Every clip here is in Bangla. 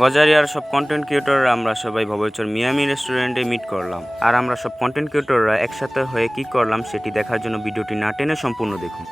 গজারিয়ার সব কন্টেন্ট ক্রিয়েটররা আমরা সবাই ভবচর মিয়ামি রেস্টুরেন্টে মিট করলাম। আর আমরা সব কন্টেন্ট ক্রিয়েটররা একসাথে হয়ে কি করলাম সেটি দেখার জন্য ভিডিওটি না টেনে সম্পূর্ণ দেখুন।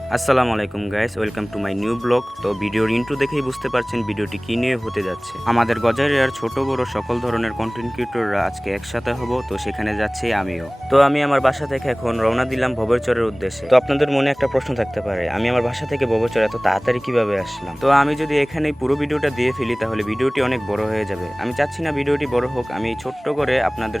আসসালামু আলাইকুম guys, welcome to my new blog. তো ভিডিওর ইন্ট্রো দেখেই বুঝতে পারছেন ভিডিওটি কি নিয়ে হতে যাচ্ছে। আমাদের গজারিয়ার ছোট বড় সকল ধরনের কন্টেন্ট ক্রিয়েটররা আজকে একসাথে হব, তো সেখানে যাচ্ছি আমিও। তো আমি আমার বাসা থেকে এখন রওনা দিলাম ভবরচরের উদ্দেশ্যে। তো আপনাদের মনে একটা প্রশ্ন থাকতে পারে, আমি আমার বাসা থেকে ভবরচর এত তাড়াতাড়ি কীভাবে আসলাম? তো আমি যদি এখানেই পুরো ভিডিওটা দিয়ে ফেলি, তাহলে ভিডিওটি অনেক বড় হয়ে যাবে। আমি চাচ্ছি না ভিডিওটি বড় হোক, আমি ছোট্ট করে আপনাদের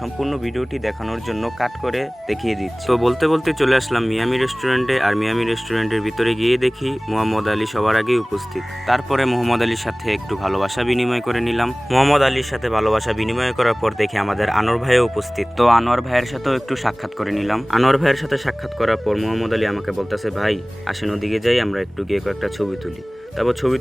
সম্পূর্ণ ভিডিওটি দেখানোর জন্য কাট করে দেখিয়ে দিচ্ছি। তো বলতে বলতে চলে আসলাম মিয়ামি রেস্টুরেন্টে আর মিয়ামি রেস্টুরেন্টের ভিতরে গিয়ে দেখি মোহাম্মদ আলী সবার আগেই উপস্থিত। তারপরে মোহাম্মদ আলীর সাথে একটু ভালোবাসা বিনিময় করে নিলাম। মোহাম্মদ আলীর সাথে ভালোবাসা বিনিময় করার পর দেখি আমাদের আনোয়ার ভাইও উপস্থিত। তো আনোয়ার ভাইয়ের সাথেও একটু সাক্ষাৎ করে নিলাম। আনোয়ার ভাইয়ের সাথে সাক্ষাৎ করার পর মোহাম্মদ আলী আমাকে বলতেছে, ভাই, আসেন ওদিকে যাই, আমরা একটু গিয়ে কয়েকটা ছবি তুলি। তারপর ছবি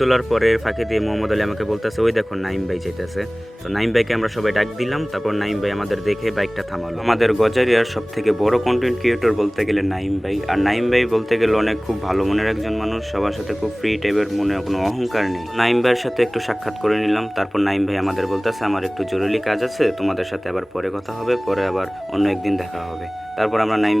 তোলার পরে ফাঁকে দিয়ে মোহাম্মদ আলী আমাকে বলতেছে, ওই দেখো, নাইম ভাই যেতেছে তো নাইম ভাইকে আমরা সবাই ডাক দিলাম, তারপর নাইম ভাই আমাদের দেখে বাইকটা থামালো। আমাদের গজারিয়ার সব থেকে বড় কন্টেন্ট ক্রিয়েটর বলতে গেলে নাইম ভাই। আর নাইম ভাই বলতে গেলে অনেক খুব ভালো মনের একজন মানুষ, সবার সাথে খুব ফ্রি টাইপের মনে কোনো অহংকার নেই। নাইম ভাইয়ের সাথে একটু সাক্ষাৎ করে নিলাম, তারপর নাইম ভাই আমাদের বলতেছে, আমার একটু জরুরি কাজ আছে, তোমাদের সাথে আবার পরে কথা হবে, পরে আবার অন্য একদিন দেখা হবে। তারপর আমরা নাইম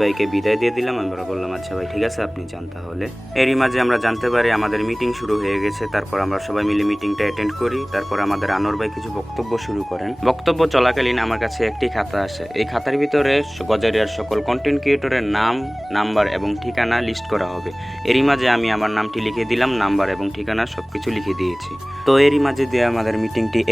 ভাইকে বিদায় দিয়ে দিলাম, আমরা বললাম আচ্ছা ভাই, ঠিক আছে, আপনি যান তাহলে। এরই মাঝে আমরা জানতে পারি, আমাদের মিটিং শুরু হয়ে গেছে। তারপর আমরা সবাই মিলে মিটিংটা অ্যাটেন্ড করি। তারপর আমাদের আনোয়ার ভাই কিছু বক্তব্য শুরু করেন। বক্তব্য চলাকালীন আমার কাছে একটি খাতা আসে। এই খাতার ভিতরে গজারিয়ার সকল কন্টেন্ট ক্রিয়েটরের নাম নাম্বার এবং ঠিকানা লিস্ট করা হবে। এরই মাঝে আমি আমার নামটি লিখে দিলাম নাম্বার এবং ঠিকানা সব কিছু লিখে দিয়েছি। তো এরই মাঝে দিয়ে আমাদের মিটিংটি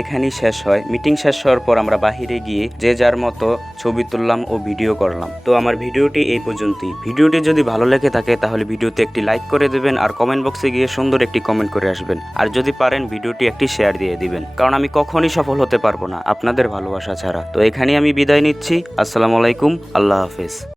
এখানেই শেষ হয়। মিটিং শেষ হওয়ার পর আমরা বাহিরে গিয়ে যে যার মতো ছবি তুললাম ও ভিডিও করলাম। তো আমার ভিডিওটি এই পর্যন্তই। ভিডিওটি যদি ভালো লেগে থাকে তাহলে ভিডিওতে একটি লাইক করে দেবেন আর কমেন্ট বক্সে গিয়ে সুন্দর একটি কমেন্ট করে আসবেন। আর যদি পারেন ভিডিওটি একটি শেয়ার দিয়ে দিবেন। কারণ আমি কখনই সফল হতে পারব না, আপনাদের ভালোবাসা ছাড়া। তো এখানেই আমি বিদায় নিচ্ছি। আসসালামু আলাইকুম। আল্লাহ হাফেজ।